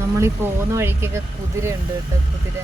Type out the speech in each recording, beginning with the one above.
നമ്മളീ പോകുന്ന വഴിക്കൊക്കെ കുതിര ഉണ്ട് കേട്ടോ കുതിര.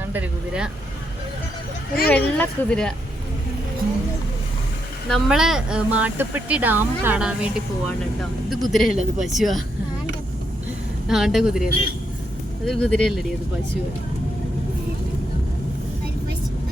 ആണ്ടൊരു കുതിര. ഒരു വെള്ള കുതിര. നമ്മൾ മാട്ടുപ്പെട്ടി ഡാം കാണാൻ വേണ്ടി പോവാണ് കേട്ടോ. ഇത് കുതിരയല്ല അത് പശുവാ? ആണ്ട കുതിരയല്ല. അതൊരു കുതിരയല്ലടി അത് പശുവാ.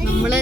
നമ്മൾ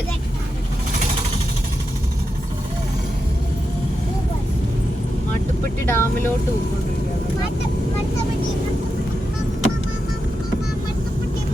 മാട്ടുപ്പെട്ടി ഡാമിലോട്ട്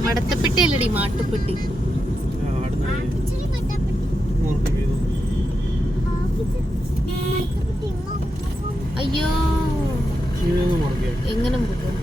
മടത്തപ്പെട്ടി അല്ലടി മാട്ടുപ്പെട്ടി. അയ്യോ. എങ്ങനെ മുറുകും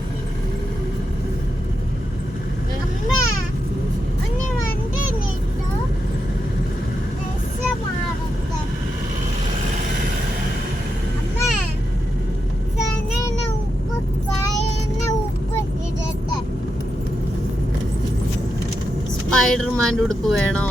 സ്പൈഡർമാന്റെ ഉടുപ്പ് വേണോ?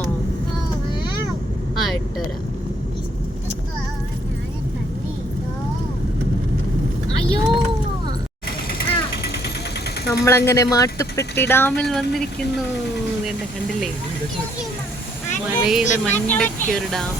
ആ ഇട്ടുതരാം. അയ്യോ! നമ്മളങ്ങനെ മാട്ടുപ്പെട്ടി ഡാമിൽ വന്നിരിക്കുന്നു. വേണ്ട കണ്ടില്ലേ? മലയുടെ മണ്ടയ്ക്കൊരു ഡാം.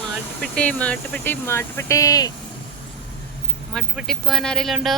മാട്ടുപ്പെട്ടി മാട്ടുപ്പെട്ടി മാട്ടുപ്പെട്ടി. മാട്ടുപ്പെട്ടി പോകാൻ ആരെങ്കിലും ഉണ്ടോ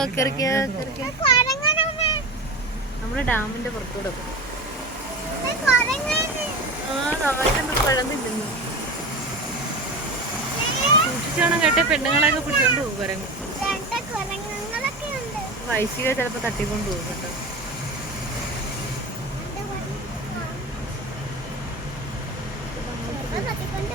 നമ്മൾ ഡാമിന്റെ പുറത്തൂടെ പോകും സൂക്ഷിച്ചോണം കേട്ടെ പെണ്ണുങ്ങളെയൊക്കെ പിടിച്ചോണ്ട് പോകും കുരങ്ങ്. വൈശിക ചിലപ്പോ തട്ടിക്കൊണ്ട് പോകും കേട്ടോ.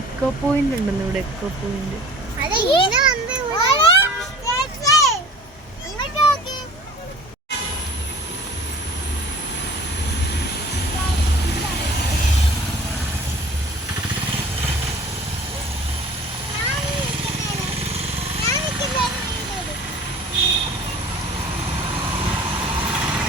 എക്കോ പോയിന്റ് ഉണ്ടെന്ന് ഇവിടെ എക്കോ പോയിന്റ്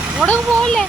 അങ്ങോട്ട് പോവല്ലേ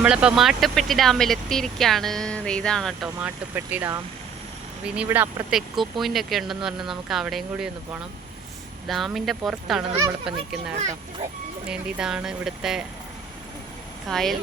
നമ്മളിപ്പോ മാട്ടുപ്പെട്ടി ഡാമിൽ എത്തിയിരിക്കുകയാണ് ഇതാണ് കേട്ടോ മാട്ടുപ്പെട്ടി ഡാം. പിന്നെ ഇവിടെ അപ്പുറത്ത് എക്കോ പോയിന്റ് ഒക്കെ ഉണ്ടെന്ന് പറഞ്ഞാൽ നമുക്ക് അവിടെയും കൂടി ഒന്ന് പോകണം ഡാമിന്റെ പുറത്താണ് നമ്മളിപ്പോൾ നിൽക്കുന്നത് കേട്ടോ. വേണ്ടി ഇതാണ് ഇവിടുത്തെ കായൽ.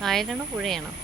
കായലാണോ പുഴയാണോ?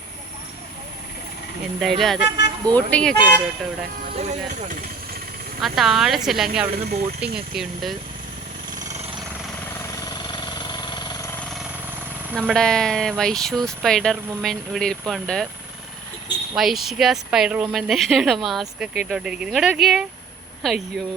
എന്തായാലും അത് ബോട്ടിംഗ് ഒക്കെ ഉണ്ട് കേട്ടോ ഇവിടെ. ആ താഴെ ചെല്ലെങ്കിൽ അവിടുന്ന് ബോട്ടിംഗ് ഒക്കെ ഉണ്ട്. നമ്മുടെ വൈഷു സ്പൈഡർ വുമൻ ഇവിടെ ഇരിപ്പുണ്ട്. വൈശിക സ്പൈഡർ വുമൻ ഇവിടെ മാസ്ക് ഒക്കെ ഇട്ടോണ്ടിരിക്കുന്നു ഇങ്ങോട്ട് നോക്കിയേ. അയ്യോ.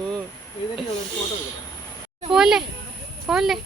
പോലെ പോലെ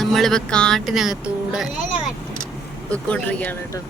നമ്മളിപ്പോ കാട്ടിനകത്തൂടെ പോയിക്കൊണ്ടിരിക്കുകയാണ് കേട്ടോ.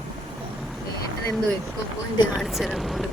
എന്തോ എക്കോ പോയിന്റ് കാണിച്ചു തരാൻ പോലെ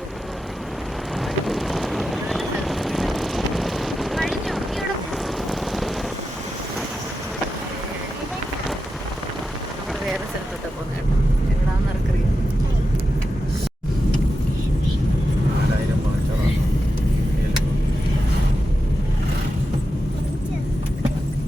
വേറെ സ്ഥലത്തോട്ടാ പോകുന്നത് കേട്ടോ. എവിടാന്ന് ആർക്കറിയാം.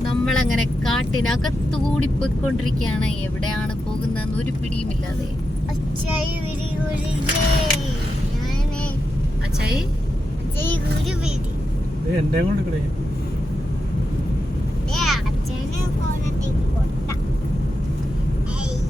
നമ്മളങ്ങനെ കാട്ടിനകത്തുകൂടി പോയിക്കൊണ്ടിരിക്കുകയാണ്. എവിടെയാണ് പോകുന്നതെന്ന് ഒരു പിടിയുമില്ലാതെ. അച്ചായി വിരി കുരി അച്ചായി? അച്ചായി കുരു വിരി. എന്റെ കൊണ്ട് കളി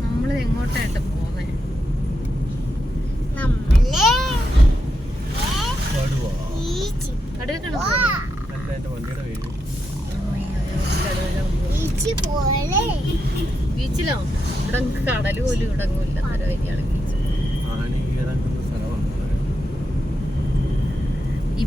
നമ്മൾ എങ്ങോട്ടായിട്ട് പോന്നെ പാടുവാ കടുവൊക്കെ അല്ല എന്റെ വണ്ടിയുടെ പേര് ബീച്ചിലോ ഇവിടെ അങ്ങ് കടൽ പോലും ഇവിടെ അങ്ങും ഇല്ല അന്നേരം വരികയാണ് ബീച്ച് ആണി ഇറങ്ങുന്ന സ്ഥലമാണ്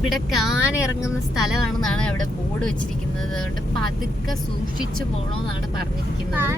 ഇവിടെ കാനിറങ്ങുന്ന സ്ഥലമാണെന്നാണ് അവിടെ ബോർഡ് വെച്ചിരിക്കുന്നത്. അതുകൊണ്ട് പതുക്കെ സൂക്ഷിച്ചു പോണോന്നാണ് പറഞ്ഞിരിക്കുന്നത്.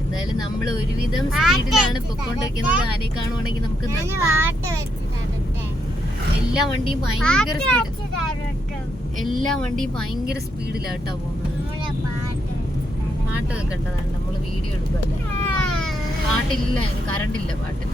എന്തായാലും നമ്മൾ ഒരുവിധം സ്പീഡിലാണ് പൊക്കോണ്ടിരിക്കുന്നത് ആരെ കാണുവാണെങ്കിൽ നമുക്ക്. എല്ലാ വണ്ടിയും ഭയങ്കര സ്പീഡ് എല്ലാ വണ്ടിയും ഭയങ്കര സ്പീഡിലാട്ടോ പോകുന്നത്. പാട്ട് വെക്കേണ്ടതാണ് നമ്മൾ വീഡിയോ എടുക്കല്ലേ പാട്ടില്ല കറണ്ടില്ല കറണ്ട് ഇല്ല പാട്ടിന്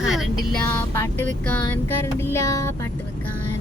കരണ്ടില്ല പാട്ട് വെക്കാൻ കരണ്ടില്ല പാട്ട് വെക്കാൻ.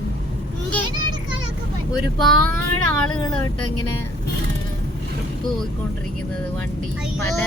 ഒരുപാട് ആളുകൾ കേട്ടോ ഇങ്ങനെ ട്രിപ്പ് പോയിക്കൊണ്ടിരിക്കുന്നത് വണ്ടി പല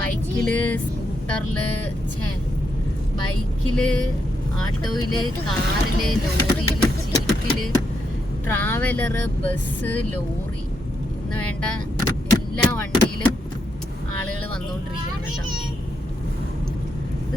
ബൈക്കിൽ സ്കൂട്ടറിൽ ബൈക്കിൽ ആട്ടോയിൽ കാറിൽ ലോറിയിൽ ജീപ്പിൽ ട്രാവലറ് ബസ് ലോറി എന്ന് വേണ്ട എല്ലാ വണ്ടിയിലും ആളുകൾ വന്നുകൊണ്ടിരിക്കുന്നുണ്ട്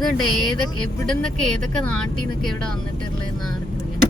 ഇതുണ്ട് ഏതൊക്കെ എവിടുന്നൊക്കെ ഏതൊക്കെ നാട്ടിൽ നിന്നൊക്കെ ഇവിടെ വന്നിട്ടുള്ളതെന്ന് ആർക്കറിയാം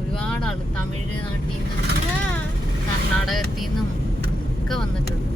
ഒരുപാട് ആൾ തമിഴ് നാട്ടിൽ നിന്നും കർണാടകത്തിൽ നിന്നും ഒക്കെ വന്നിട്ടുണ്ട്.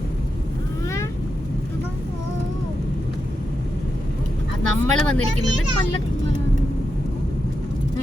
നമ്മൾ വന്നിരിക്കുന്നത് കൊല്ലത്ത്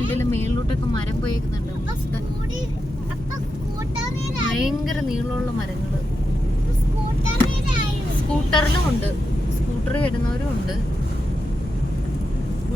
ഇതിന്റെ മേളിലോട്ടൊക്കെ മരം പോയേക്കുന്നുണ്ട് മസ്ത. ഭയങ്കര നീളമുള്ള മരങ്ങൾ. സ്കൂട്ടറിലും ഉണ്ട്. സ്കൂട്ടർ വരുന്നവരും ഉണ്ട്.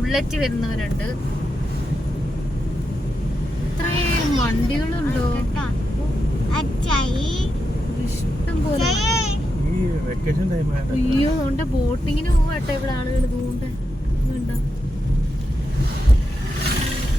ബുള്ളറ്റ് വരുന്നവരുണ്ട്. ഇത്രയും വണ്ടികളുണ്ടോ? ഇഷ്ടം പോലെ ഈ വെക്കേഷൻ ടൈം അയ്യോ അതുകൊണ്ട് ബോട്ടിങ്ങിന് പോവാട്ടെ ഇവിടെ ആളുകൾ ഇതുകൊണ്ട്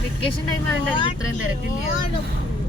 വെക്കേഷൻ ടൈം ആയതുകൊണ്ടായിരിക്കും ഇത്രയും തിരക്കില്ല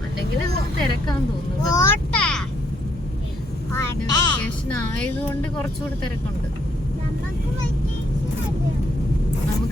അല്ലെങ്കിൽ തിരക്കാന്ന് തോന്നുന്നു വെക്കേഷൻ ആയതുകൊണ്ട് കുറച്ചുകൂടി തിരക്കുണ്ട്.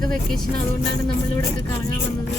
നമുക്ക് വെക്കേഷൻ അതുകൊണ്ടാണ് ഒക്കെ കറങ്ങാൻ വന്നത്.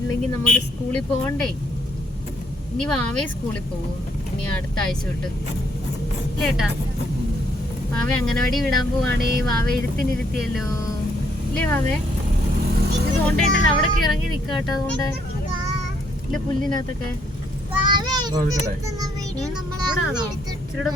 ഇല്ലെങ്കിൽ നമ്മുടെ സ്കൂളിൽ പോകണ്ടേ? ഇനി വാവേ സ്കൂളിൽ പോകും ഇനി അടുത്ത ആഴ്ച തൊട്ട്. ഇല്ലേട്ടാ വാവ അംഗനവാടി വിടാൻ പോവാണേ. വാവ എഴുത്തിനിരുത്തിയല്ലോ ഇല്ലേ വാവേ? ഇത് കൊണ്ടേട്ടൻ അവിടെ ഇറങ്ങി നിക്കാട്ടോ അതുകൊണ്ട്. ഇല്ല പുല്ലിനകത്തൊക്കെ? ഇവിടാണോ ഇച്ചിരിയുടെ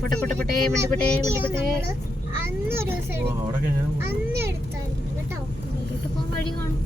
പൊട്ടെ പൊട്ടെ പൊട്ടെ പൊട്ടെ വണ്ടി പൊട്ടെ വണ്ടി പൊട്ടെ പോകാൻ വഴി കാണും.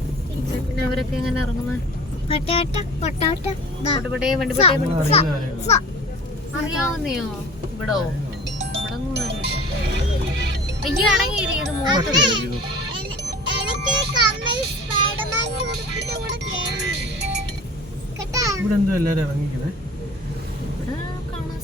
പിന്നെ അവരൊക്കെ എങ്ങനെ ഇറങ്ങുന്നത് പൊട്ടെ പൊട്ടെ പൊട്ടെ പൊട്ടെ. അറിയാവുന്നെയോ? ഇവിടോ? അയ്യോ അടങ്ങിയിരിക്കുന്നത് എന്തോ എല്ലാരും ഇറങ്ങിക്കുന്നേ ഇവിടെ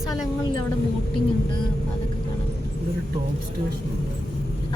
കാണാൻ സ്ഥലങ്ങളില്ല അവിടെ ബോട്ടിംഗ് ഉണ്ട്. അതൊക്കെ കാണാം. ഇതൊരു ടോപ്പ് സ്റ്റേഷൻ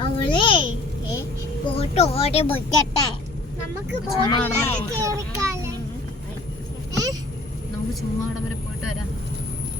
അവളെ ബോട്ട് ഓടി പൊയ്ക്കട്ടെ നമുക്ക് നമുക്ക് ചുമ്മാ അവിടെ വരെ പോയിട്ട് വരാം.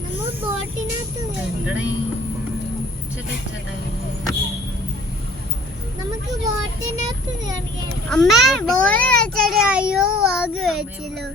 നമ്മൾ ബോട്ടിനകത്ത്. നമുക്ക് ബോട്ടിനകത്ത് കേറിക്കാം അമ്മ ബോൾ വെച്ചത് അയ്യോ വാഗ് വെച്ചല്ലോ.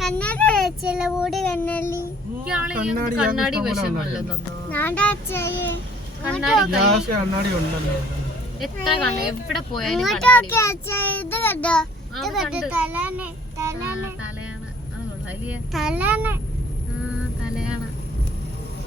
കണ്ണാടി വെച്ചല്ലോ കണ്ണാടി. കണ്ണാടി കണ്ണാടി ഗ്ലാസ് കണ്ണാടി ഉണ്ടല്ലോ. എത്ര കണ്ണ? എവിടെ പോയാലും ഇത് കണ്ടോ? തലയാണ് അല്ലേ തലാനെ തലയാണ്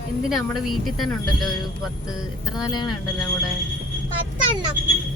എന്തിനാ നമ്മുടെ വീട്ടിൽ തന്നെ ഉണ്ടല്ലോ ഒരു പത്ത്? എത്ര തലയാണ് ഉണ്ടല്ലോ നമ്മുടെ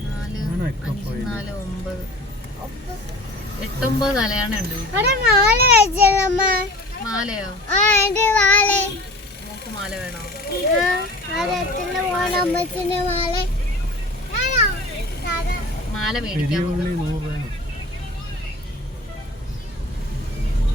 നാല് അഞ്ച് നാല് ഒമ്പത്. എട്ടൊമ്പത് തലയാണ് ഉണ്ട്? മാലയോ? മോക്ക് മാല വേണോ? മാല. മേടിക്കാം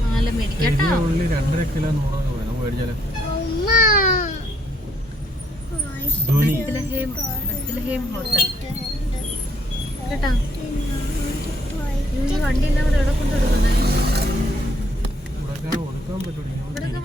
മാല മേടിക്കട്ടോ രണ്ടര കിലോ നൂറ് മേടിച്ചാലോ. ധോനി ഹോട്ടൽ. കേട്ടാ ഈ വണ്ടി എല്ലാം കൂടെ എവിടെ കൊണ്ടിടുന്നേ കൊടുക്കാൻ കൊടുക്കാൻ പറ്റൂല ഇവിടെയൊക്കെ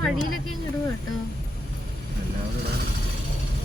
വഴിയിലൊക്കെ ഇടുക കേട്ടോ.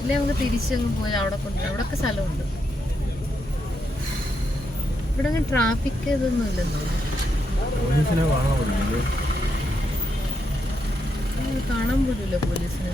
ഇല്ലേ നമുക്ക് തിരിച്ചങ്ങ് പോയി അവിടെ കൊണ്ടുവരാം അവിടെയൊക്കെ സ്ഥലമുണ്ട്. ഇവിടെ അങ്ങനെ ട്രാഫിക് ഇതൊന്നും ഇല്ലെന്നോ? കാണാൻ പോലുമില്ല പോലീസിനെ.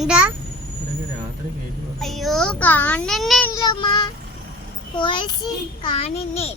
എന്താ? രാത്രി. അയ്യോ കാണുന്നില്ല കാണുന്നേ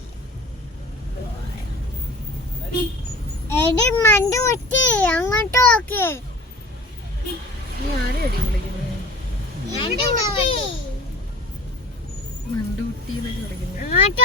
എടി മണ്ട പൊട്ടി അങ്ങോട്ട് നോക്ക്.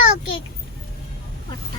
പൊട്ടി. പൊട്ട.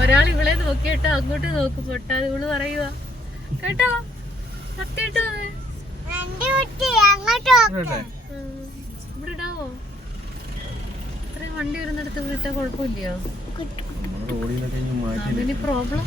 ഒരാൾ ഇവളെ നോക്കിയിട്ടോ അങ്ങോട്ട് നോക്ക് പൊട്ടാതെ ഇവൾ പറയുക കേട്ടോ? കേട്ടെ ഇവിടെ ഇടാവോ? ഇത്രയും വണ്ടി വരുന്നിടത്ത് വിട്ട കുഴപ്പമില്ലയോ? അതിന് പ്രോബ്ലം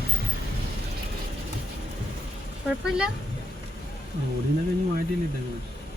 കുഴപ്പമില്ല.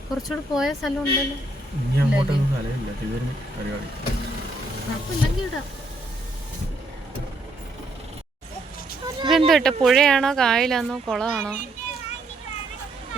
കുറച്ചുകൂടെ പോയ സ്ഥലം ഉണ്ടല്ലോ. കുഴപ്പമില്ലെങ്കിൽ ഇടാം. ഇതെന്തോ ഇട്ട പുഴയാണോ കായലാണോ കുളമാണോ?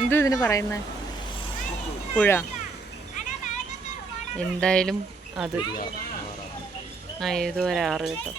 എന്തോ ഇതിന് പറയുന്നത് പുഴ. എന്തായാലും അത്. ആ ഏതോ ഒരാറ് കേട്ടോ.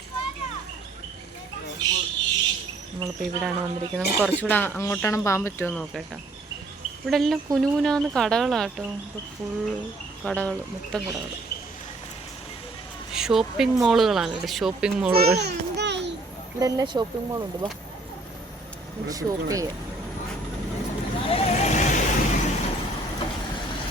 നമ്മളിപ്പോൾ ഇവിടെയാണ് വന്നിരിക്കുന്നത്. നമുക്ക് കുറച്ചുകൂടെ അങ്ങോട്ടാണ് പോകാൻ പറ്റുമോ നോക്കേട്ടോ ഇവിടെ എല്ലാം കുനുകുനാന്ന് കടകളാട്ടോ. ഫുൾ കടകൾ മൊത്തം കടകൾ ഷോപ്പിംഗ് മോളുകളാണ് ഇവിടെ ഷോപ്പിംഗ് മാളുകൾ ഇവിടെ എല്ലാം ഷോപ്പിംഗ് മോളുണ്ട് വാ. ഷോപ്പ് ചെയ്യാം.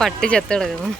പട്ടി ചത്ത് കിടക്കുന്നു.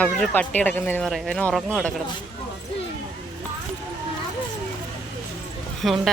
അവിടെ ഒരു പട്ടി കിടക്കുന്നതിന് പറയും. അവന് ഉറങ്ങും അവിടെ കിടന്നു.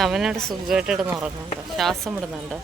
അവനവിടെ സുഖമായിട്ട് കിടന്ന് ഉറങ്ങുന്നുണ്ട്. ശ്വാസം വിടുന്നുണ്ടോ.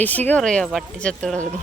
ഐശിക പറയാ പട്ടി ചത്ത് കിടക്കുന്നു.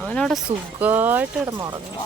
അവനവിടെ സുഖമായിട്ട് കിടന്ന് ഉറങ്ങും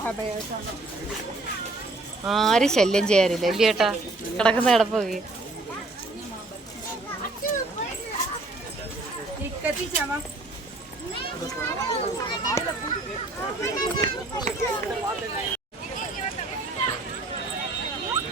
ആരും ശല്യം ചെയ്യാറില്ല. ഇല്ല ചേട്ടാ കിടക്കുന്ന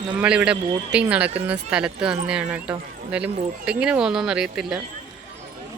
നമ്മളിവിടെ ബോട്ടിംഗ് നടക്കുന്ന സ്ഥലത്ത് തന്നെയാണ് കേട്ടോ. എന്തായാലും ബോട്ടിങ്ങിന് പോകുന്നോന്ന് അറിയത്തില്ല.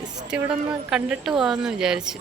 ജസ്റ്റ് ഇവിടെ ഒന്ന് കണ്ടിട്ട് പോകാമെന്ന് വിചാരിച്ച്.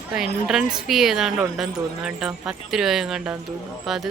ഇപ്പം എൻട്രൻസ് ഫീ ഏതാണ്ട് ഉണ്ടെന്ന് തോന്നുന്നു കേട്ടോ. പത്ത് രൂപയും കണ്ടാന്ന് തോന്നുന്നു. അപ്പോൾ അത്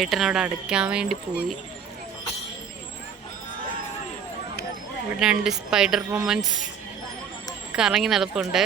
ഏട്ടനവിടെ അടയ്ക്കാൻ വേണ്ടി പോയി. രണ്ട് സ്പൈഡർ വുമൻസ് കറങ്ങി നടപ്പുണ്ട്.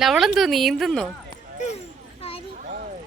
ലവളെന്തോ നീന്തുന്നോ?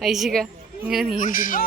ഐശിക ഇങ്ങനെ നീന്തുന്നു.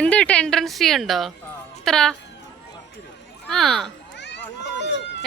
എന്തോ എൻട്രൻസ് ഉണ്ടോ എത്ര? ആ.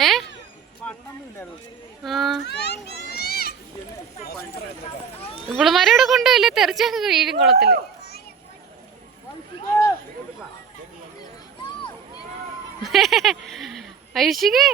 ഏ? ആ. ഇവിടെ കൊണ്ടുപോയില്ലേ? തെറിച്ചങ്ങ് വീഴും കുളത്തിൽ. ഐഷികേ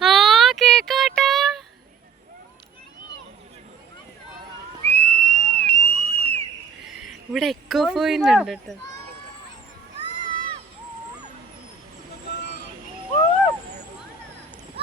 ആ കേക്കാട്ടാ. ഇവിടെ എക്കോ പോയിന്റ് ഉണ്ട് കേട്ടോ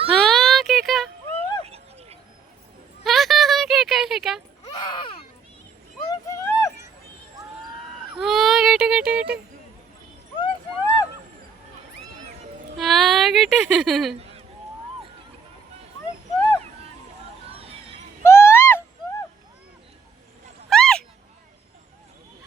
ആ കേക്കാ? കേക്കാ കേക്കാ. ആ കേട്ട് കേട്ട് കേട്ട്. ആ കേട്ട്.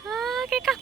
ആ, കേക്കാം.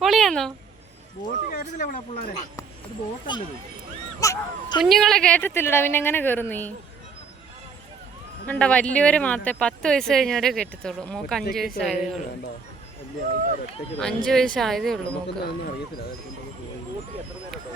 പൊളിയാന്നോ? കുഞ്ഞുങ്ങളെ കേറ്റത്തില്ലടാ പിന്നെ എങ്ങനെ കയറും നീ ഉണ്ടോ വലിയവര് മാത്രമേ പത്ത് വയസ്സ് കഴിഞ്ഞവരെ കയറ്റത്തുള്ളൂ മോക്ക് അഞ്ചു വയസ്സായതേ ഉള്ളൂ. അഞ്ചു വയസ്സായതേ ഉള്ളൂ മോക്ക്.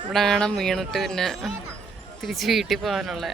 ഇവിടെ വേണം വീണിട്ട് പിന്നെ തിരിച്ച് വീട്ടിൽ പോകാനുള്ള.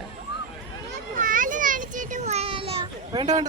കാൽ കാണിച്ചിട്ട് പോയാലോ? വേണ്ട വേണ്ട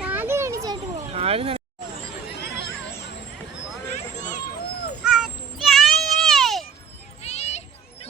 കാൽ കാണിച്ചിട്ട് പോവാം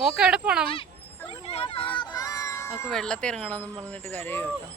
മോക്ക് എവിടെ പോണം? നമുക്ക് വെള്ളത്തിൽ ഇറങ്ങണമെന്നും പറഞ്ഞിട്ട് കരയോ കേട്ടോ.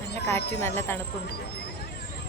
നല്ല കാറ്റ് നല്ല തണുപ്പുണ്ട്.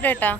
കേട്ടാ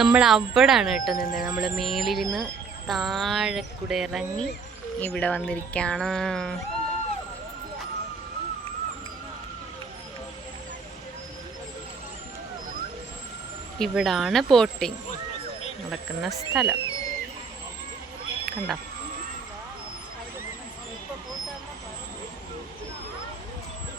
നമ്മൾ അവിടാണ് കേട്ടോ നിന്നത് നമ്മൾ മേളിൽ നിന്ന് താഴെ കൂടെ ഇറങ്ങി ഇവിടെ വന്നിരിക്കുകയാണ് ഇവിടാണ് ബോട്ടിങ് നടക്കുന്ന സ്ഥലം. കണ്ട?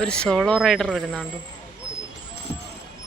ഒരു സോളോ റൈഡർ വരുന്നുണ്ടോ.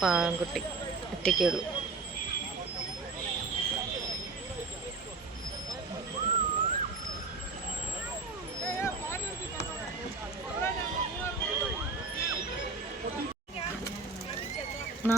പാവൻകുട്ടി ഒറ്റയ്ക്കേ ഉള്ളൂ.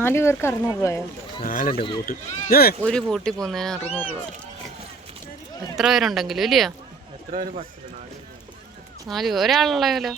നാല് പേർക്ക് അറുന്നൂറ് രൂപയോ? നാലല്ലേ ബോട്ട് ഒരു ബോട്ടിൽ പോകുന്നതിന് അറുന്നൂറ് രൂപ. എത്ര പേരുണ്ടെങ്കിലും ഇല്ലയോ? എത്ര പേര് ബസ്സിൽ നാല് ഒരാളുള്ളല്ലോ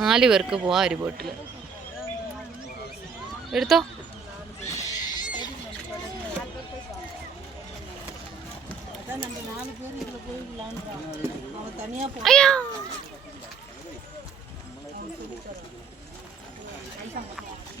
നാല് പേർക്ക് പോവാം ഒരു ബോട്ടിൽ എടുത്തോ? അയ്യാ!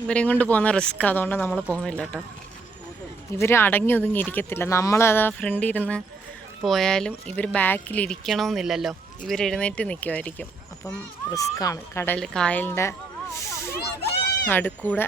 ഇവരെയും കൊണ്ട് പോകുന്ന റിസ്ക് അതുകൊണ്ട് നമ്മൾ പോകുന്നില്ല കേട്ടോ. ഇവർ അടങ്ങി ഒതുങ്ങി ഇരിക്കത്തില്ല. നമ്മളത് ഫ്രണ്ടിൽ ഇരുന്ന് പോയാലും ഇവർ ബാക്കിൽ ഇരിക്കണമെന്നില്ലല്ലോ ഇവർ എഴുന്നേറ്റ് നിൽക്കുമായിരിക്കും അപ്പം റിസ്ക്കാണ് കടൽ കായലിന്റെ നടുക്കൂടെ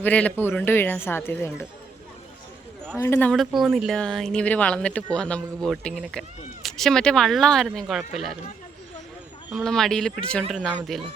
ഇവരെ ചിലപ്പോൾ ഉരുണ്ട് വീഴാൻ സാധ്യതയുണ്ട്. അതുകൊണ്ട് നമ്മൾ പോകുന്നില്ല. ഇനി ഇവർ വളർന്നിട്ട് പോവാം നമുക്ക് ബോട്ടിങ്ങിനൊക്കെ പക്ഷെ മറ്റേ വള്ളമായിരുന്നെങ്കിൽ കുഴപ്പമില്ലായിരുന്നു. നമ്മൾ മടിയിൽ പിടിച്ചോണ്ടിരുന്നാൽ മതിയല്ലോ.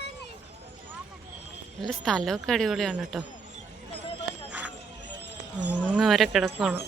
നല്ല സ്ഥലമൊക്കെ അടിപൊളിയാണ് കേട്ടോ. അങ്ങ് വരെ കിടക്കുവാണ്.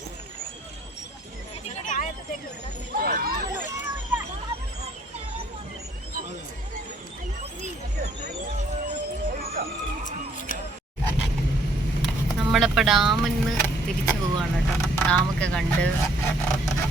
നമ്മളിപ്പോൾ ഡാമിൽ നിന്ന് തിരിച്ചു പോവുകയാണ് കേട്ടോ. ഡാമൊക്കെ കണ്ട്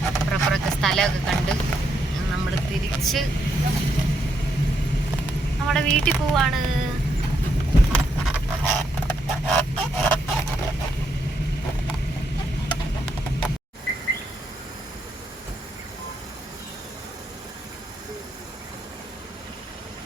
അപ്പുറപ്പുറമൊക്കെ സ്ഥലമൊക്കെ കണ്ട് നമ്മൾ തിരിച്ച് നമ്മുടെ വീട്ടിൽ പോവാണ്.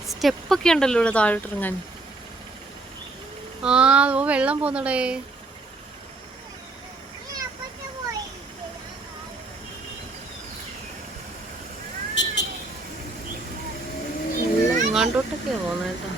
സ്റ്റെപ്പൊക്കെ ഉണ്ടല്ലോ ഇവിടെ താഴോട്ടിറങ്ങാൻ. ആ ഓ വെള്ളം പോന്നടേ. വെള്ളം ഇങ്ങാണ്ടോട്ടൊക്കെയാ പോകുന്നത് കേട്ടോ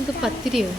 ഇത് പത്തിരിയോ?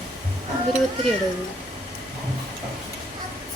എന്തൊരു പത്തിരിയാടോ ഇത്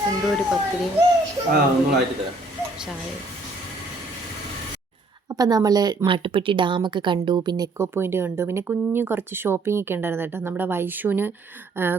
എന്തോ ഒരു പത്തിരിയും ആ ഒന്നുകൂടായിട്ട് തരാം. ചായ. അപ്പം നമ്മൾ മാട്ടുപ്പെട്ടി ഡാമൊക്കെ കണ്ടു പിന്നെ എക്കോ പോയിന്റ് കണ്ടു പിന്നെ കുഞ്ഞു കുറച്ച് ഷോപ്പിംഗ് ഒക്കെ ഉണ്ടായിരുന്നു കേട്ടോ. നമ്മുടെ വൈഷുവിന്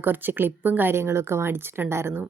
കുറച്ച് ക്ലിപ്പും കാര്യങ്ങളൊക്കെ മേടിച്ചിട്ടുണ്ടായിരുന്നു.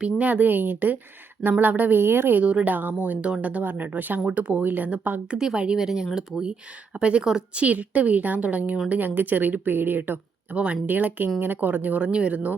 പിന്നെ അത് കഴിഞ്ഞിട്ട് നമ്മൾ അവിടെ വേറെ ഏതോ ഒരു ഡാമോ എന്തോ ഉണ്ടെന്ന് പറഞ്ഞിട്ട് പക്ഷെ അങ്ങോട്ട് പോയില്ല. അന്ന് പകുതി വഴി വരെ ഞങ്ങൾ പോയി. അപ്പോൾ ഇത് കുറച്ച് ഇരുട്ട് വീഴാൻ തുടങ്ങിയതുകൊണ്ട് ഞങ്ങൾക്ക് ചെറിയൊരു പേടി കേട്ടോ. അപ്പോൾ വണ്ടികളൊക്കെ ഇങ്ങനെ കുറഞ്ഞു കുറഞ്ഞു വരുന്നു.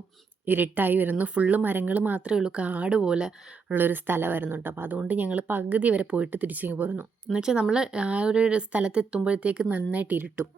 ഇരുട്ടായി വരുന്നു. ഫുള്ള് മരങ്ങൾ മാത്രമേ ഉള്ളൂ. കാട് പോലെ ഉള്ളൊരു സ്ഥലം വരുന്നുണ്ട് അപ്പോൾ അതുകൊണ്ട് ഞങ്ങൾ പകുതി വരെ പോയിട്ട് തിരിച്ചിങ്ങ് പോരുന്നു. എന്ന് വെച്ചാൽ നമ്മൾ ആ ഒരു സ്ഥലത്ത് എത്തുമ്പോഴത്തേക്ക് നന്നായിട്ട് ഇരുട്ടും.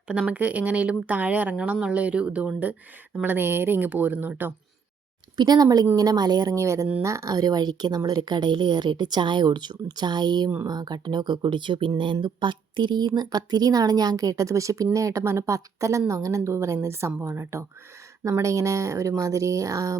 അപ്പം നമുക്ക് എങ്ങനെയും താഴെ ഇറങ്ങണം എന്നുള്ള ഒരു ഇതുകൊണ്ട് നമ്മൾ നേരെ ഇങ്ങ് പോരുന്നു കേട്ടോ. പിന്നെ നമ്മളിങ്ങനെ മലയിറങ്ങി വരുന്ന ഒരു വഴിക്ക് നമ്മളൊരു കടയിൽ കയറിയിട്ട് ചായ കുടിച്ചു. ചായയും കട്ടനൊക്കെ കുടിച്ചു. പിന്നെ എന്തോ പത്തിരിന്ന് പത്തിരി എന്നാണ് ഞാൻ കേട്ടത്. പക്ഷെ പിന്നെ കേട്ടപ്പോൾ പറഞ്ഞു പത്തലെന്നോ അങ്ങനെ എന്തോ പറയുന്ന ഒരു സംഭവമാണ് കേട്ടോ. നമ്മുടെ ഇങ്ങനെ ഒരുമാതിരി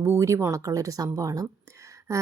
ഭൂരി പോണക്കുള്ളൊരു സംഭവമാണ്.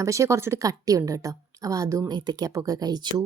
പക്ഷേ കുറച്ചുകൂടി കട്ടിയുണ്ട് കേട്ടോ. അപ്പോൾ അതും ഏത്തക്കാപ്പൊക്കെ കഴിച്ചു.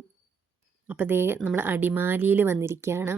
അപ്പോൾ ദേ നമ്മൾ അടിമാലിയിൽ വന്നിരിക്കുകയാണ്.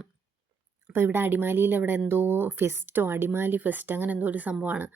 അപ്പോൾ ഇവിടെ അടിമാലിയിൽ അവിടെ എന്തോ ഫെസ്റ്റോ അടിമാലി ഫെസ്റ്റ് അങ്ങനെ എന്തോ ഒരു സംഭവമാണ്.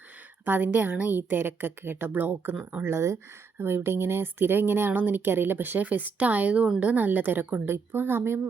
അപ്പോൾ അതിന്റെയാണ് ഈ തിരക്കൊക്കെ കേട്ടോ ബ്ലോക്ക് ഉള്ളത്. അപ്പോൾ ഇവിടെ ഇങ്ങനെ സ്ഥിരം ഇങ്ങനെയാണോന്ന് എനിക്കറിയില്ല. പക്ഷേ ഫെസ്റ്റ് ആയതുകൊണ്ട് നല്ല തിരക്കുണ്ട്. ഇപ്പോൾ സമയം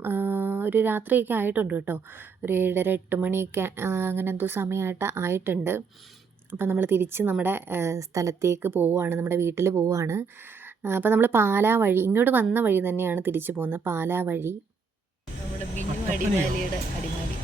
ഒരു രാത്രിയൊക്കെ ആയിട്ടുണ്ട് കേട്ടോ. ഒരു ഏഴര എട്ട് മണിയൊക്കെ അങ്ങനെ എന്തോ സമയമായിട്ട് ആയിട്ടുണ്ട്. അപ്പോൾ നമ്മൾ തിരിച്ച് നമ്മുടെ സ്ഥലത്തേക്ക് പോവുകയാണ് നമ്മുടെ വീട്ടിൽ പോവുകയാണ് അപ്പോൾ നമ്മൾ പാലാ വഴി ഇങ്ങോട്ട് വന്ന വഴി തന്നെയാണ് തിരിച്ചു പോകുന്നത്. പാലാ വഴി. നമ്മുടെ ബിനു അടിമാലിയുടെ അടിമാലി.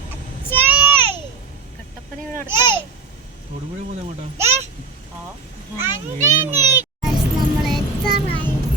കട്ടപ്പനയുടെ അടുത്താണ്. തൊടുപുഴ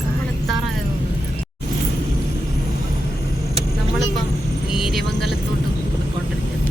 നമ്മൾ എത്താറായത് നമ്മളിപ്പം നീര്യമംഗലത്തോട്ട് പോയിക്കൊണ്ടിരിക്കുന്നത്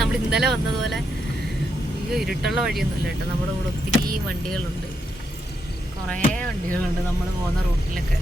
നമ്മൾ ഇന്നലെ വന്നതുപോലെ അയ്യോ ഇരുട്ടുള്ള വഴിയൊന്നുമില്ല കേട്ടോ. നമ്മുടെ കൂടെ ഒത്തിരി വണ്ടികളുണ്ട്. കുറേ വണ്ടികളുണ്ട് നമ്മൾ പോകുന്ന റൂട്ടിലൊക്കെ.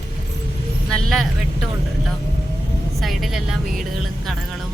നല്ല വെട്ടമുണ്ട് കേട്ടോ. സൈഡിലെല്ലാം വീടുകളും കടകളും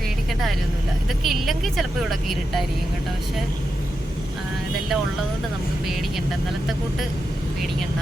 പേടിക്കേണ്ട കാര്യമൊന്നുമില്ല. ഇതൊക്കെ ഇല്ലെങ്കിൽ ചിലപ്പോൾ ഇവിടെ ഇരുട്ടായിരിക്കും കേട്ടോ. പക്ഷെ ഇതെല്ലാം ഉള്ളതുകൊണ്ട് നമുക്ക് പേടിക്കണ്ട. നിലത്തെ കൂട്ട് പേടിക്കണ്ട.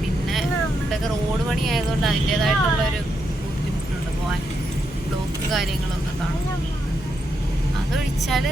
പിന്നെ ഇവിടെയൊക്കെ റോഡ് പണി ആയതുകൊണ്ട് അതിന്റെതായിട്ടുള്ള ഒരു ബുദ്ധിമുട്ടുണ്ട് പോകാൻ ബ്ലോക്കും കാര്യങ്ങളൊക്കെ കാണും അതൊഴിച്ചാൽ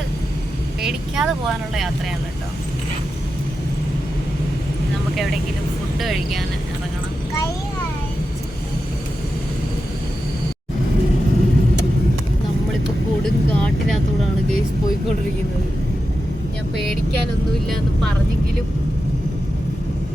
പേടിക്കാതെ പോകാനുള്ള യാത്രയാണ് കേട്ടോ. നമുക്ക് എവിടെയെങ്കിലും ഫുഡ് കഴിക്കാൻ ഇറങ്ങണം കൈ കാണിച്ചു. നമ്മളിപ്പോൾ കൊടും കാട്ടിനകത്തൂടാണ് ഗേസ് പോയിക്കൊണ്ടിരിക്കുന്നത്. ഞാൻ പേടിക്കാനൊന്നുമില്ല എന്ന് പറഞ്ഞെങ്കിലും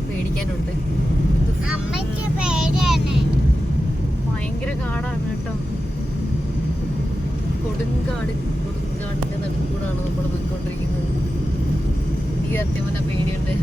പേടിക്കാനുണ്ട്. ഭയങ്കര കാടാണ് കേട്ടോ. കൊടുങ്കാട് കൊടുങ്കാടിന്റെ നടുക്കൂടാണ് നമ്മൾ പോയിക്കൊണ്ടിരിക്കുന്നത്. ഈ സത്യം പറഞ്ഞ പേടിയുണ്ട്.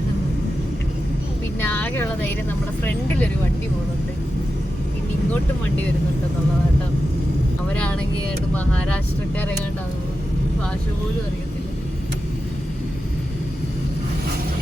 പിന്നെ ആകെയുള്ള ധൈര്യം നമ്മുടെ ഫ്രണ്ടിലൊരു വണ്ടി പോകുന്നുണ്ട് പിന്നെ ഇങ്ങോട്ടും വണ്ടി വരുന്നുണ്ടെന്നുള്ളത് കേട്ടോ. അവരാണെങ്കിൽ ഏതാണ്ട് മഹാരാഷ്ട്രക്കാരെ ഭാഷ പോലും അറിയത്തില്ല.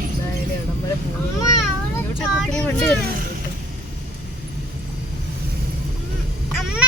എന്തായാലും ഇടം വരെ പോകുന്നു അമ്മ അവൾ ഇങ്ങോട്ടൊക്കെ ഒത്തിരി വണ്ടി വരുന്നുണ്ട് കേട്ടോ അമ്മ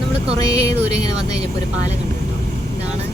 നമ്മൾ കുറേ ദൂരം ഇങ്ങനെ വന്നു കഴിഞ്ഞപ്പോൾ ഒരു പാലം കണ്ടു കേട്ടോ. ഇതാണ്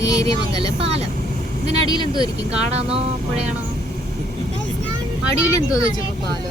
നേരിയമംഗല പാലം. ഇതിനടിയിൽ എന്തോ ആയിരിക്കും. കാടാണോ പുഴയാണോ? അടിയിൽ എന്തോ വെച്ചപ്പോ പാലോ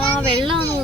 ആ വെള്ളാന്ന്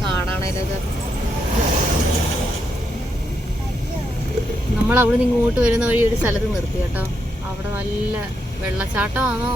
കാടാണേലത് നമ്മൾ അവിടെ നിന്ന് ഇങ്ങോട്ട് വരുന്ന വഴി ഒരു സ്ഥലത്ത് നിർത്തി കേട്ടോ. അവിടെ നല്ല വെള്ളച്ചാട്ടമാണോ?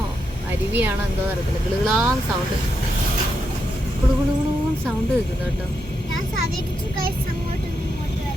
അരുവിയാണോ എന്തോ അറിയത്തില്ല ഗിളുകളാന്ന് സൗണ്ട് കുളുകുളുകുളും സൗണ്ട് കേൾക്കുന്നു കേട്ടോ.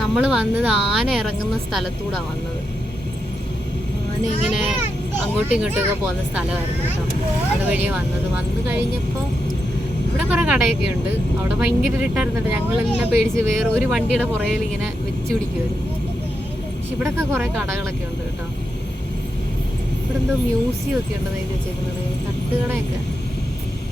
നമ്മൾ വന്നത് ആന ഇറങ്ങുന്ന സ്ഥലത്തൂടാ വന്നത്. ആന ഇങ്ങനെ അങ്ങോട്ടും ഇങ്ങോട്ടുമൊക്കെ പോകുന്ന സ്ഥലമായിരുന്നു കേട്ടോ. അതുവഴിയാ വന്നത്. വന്നു കഴിഞ്ഞപ്പോൾ ഇവിടെ കുറേ കടയൊക്കെ ഉണ്ട്. അവിടെ ഭയങ്കര ഇരുട്ടായിരുന്നു കേട്ടോ ഞങ്ങളെല്ലാം പേടിച്ച് വേറെ ഒരു വണ്ടിയുടെ പുറകിൽ ഇങ്ങനെ വെച്ച് പിടിക്കുമായിരുന്നു പക്ഷെ ഇവിടെയൊക്കെ കുറേ കടകളൊക്കെ ഉണ്ട് കേട്ടോ. ഇവിടെ എന്തോ മ്യൂസിയം ഒക്കെ ഉണ്ടെന്ന് എഴുതി വെച്ചേക്കുന്നത്. തട്ടുകടയൊക്കെ.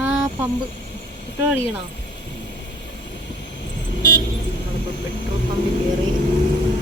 ആ പമ്പ്. പെട്രോൾ അടിക്കണോ? നമ്മളിപ്പോൾ പെട്രോൾ പമ്പിൽ കയറി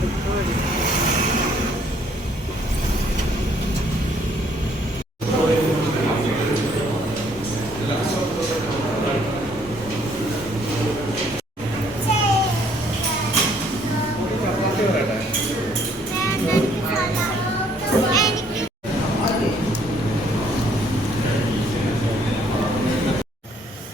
പെട്രോൾ അടിക്കണം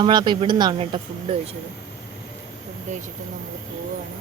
നമ്മളപ്പോൾ ഇവിടെ നിന്നാണ് കേട്ടോ ഫുഡ് കഴിച്ചത്. ഫുഡ് കഴിച്ചിട്ട് നമ്മൾ പോവുകയാണ്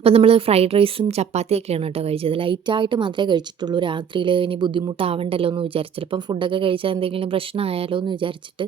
അപ്പം നമ്മൾ ഫ്രൈഡ് റൈസും ചപ്പാത്തിയൊക്കെയാണ് കേട്ടോ കഴിച്ചത്. ലൈറ്റായിട്ട് മാത്രമേ കഴിച്ചിട്ടുള്ളൂ. രാത്രിയിൽ ഇനി ബുദ്ധിമുട്ടാവണ്ടല്ലോ എന്ന് വിചാരിച്ചു ഇപ്പം ഫുഡൊക്കെ കഴിച്ചാൽ എന്തെങ്കിലും പ്രശ്നമായാലോ എന്ന് വിചാരിച്ചിട്ട്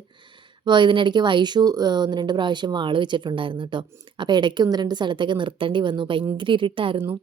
അപ്പോൾ ഇതിനിടയ്ക്ക് വൈഷു ഒന്ന് രണ്ട് പ്രാവശ്യം വാൾ വെച്ചിട്ടുണ്ടായിരുന്നു കേട്ടോ. അപ്പോൾ ഇടയ്ക്ക് ഒന്ന് രണ്ട് സ്ഥലത്തൊക്കെ നിർത്തേണ്ടി വന്നു. ഭയങ്കര ഇരുട്ടായിരുന്നു.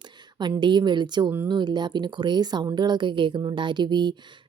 വണ്ടിയും വെളിച്ചം ഒന്നുമില്ല. പിന്നെ കുറേ സൗണ്ടുകളൊക്കെ കേൾക്കുന്നുണ്ട്. അരുവി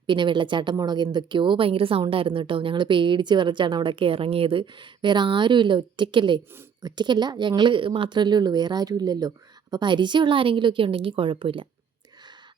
പിന്നെ വെള്ളച്ചാട്ടം പോണൊക്കെ എന്തൊക്കെയോ ഭയങ്കര സൗണ്ടായിരുന്നു കേട്ടോ. ഞങ്ങൾ പേടിച്ച് വിറച്ചാണ് അവിടെയൊക്കെ ഇറങ്ങിയത്. വേറെ ആരുമില്ല. ഒറ്റയ്ക്കല്ലേ? ഒറ്റയ്ക്കല്ല. ഞങ്ങൾ മാത്രമല്ലേ ഉള്ളൂ. വേറെ ആരുമില്ലല്ലോ. അപ്പോൾ പരിചയമുള്ള ആരെങ്കിലുമൊക്കെ ഉണ്ടെങ്കിൽ കുഴപ്പമില്ല.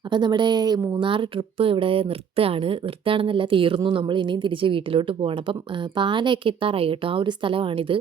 അപ്പം നമ്മുടെ മൂന്നാർ ട്രിപ്പ് ഇവിടെ നിർത്തുകയാണ്. നിർത്തുകയാണെന്നല്ല തീർന്നു. നമ്മൾ ഇനിയും തിരിച്ച് വീട്ടിലോട്ട് പോകണം അപ്പം പാലയൊക്കെ എത്താറായി കേട്ടോ. ആ ഒരു സ്ഥലമാണിത്.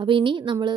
അപ്പോൾ ഇനി നമ്മൾ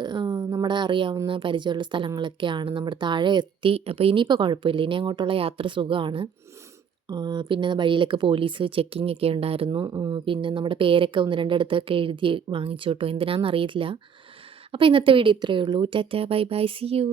നമ്മുടെ അറിയാവുന്ന പരിചയമുള്ള സ്ഥലങ്ങളൊക്കെയാണ് നമ്മുടെ താഴെ എത്തി. അപ്പോൾ ഇനിയിപ്പോൾ കുഴപ്പമില്ല. ഇനി അങ്ങോട്ടുള്ള യാത്ര സുഖമാണ്. പിന്നെ വഴിയിലൊക്കെ പോലീസ് ചെക്കിംഗ് ഒക്കെ ഉണ്ടായിരുന്നു. പിന്നെ നമ്മുടെ പേരൊക്കെ ഒന്ന് രണ്ടിടത്തൊക്കെ എഴുതി വാങ്ങിച്ചു കേട്ടോ. എന്തിനാണെന്ന് അറിയില്ല അപ്പോൾ ഇന്നത്തെ വീഡിയോ ഇത്രയേ ഉള്ളൂ. Tata bye bye. See you